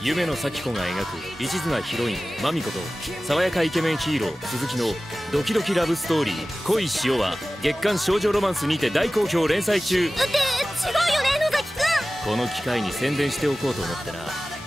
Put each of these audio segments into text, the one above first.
夢の咲子が描く一途なヒロインマミコと爽やかイケメンヒーロー鈴木のドキドキラブストーリー「恋しよ」は月刊少女ロマンスにて大好評連載中。って違うよね野崎くん。この機会に宣伝しておこうと思ってな。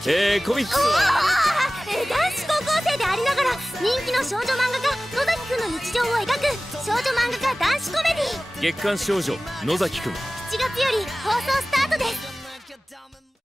えー、コミックス男子高校生でありながら人気の少女漫画家野崎くんの日常を描く少女漫画家男子コメディ月刊少女野崎くん。7月より放送スタートです。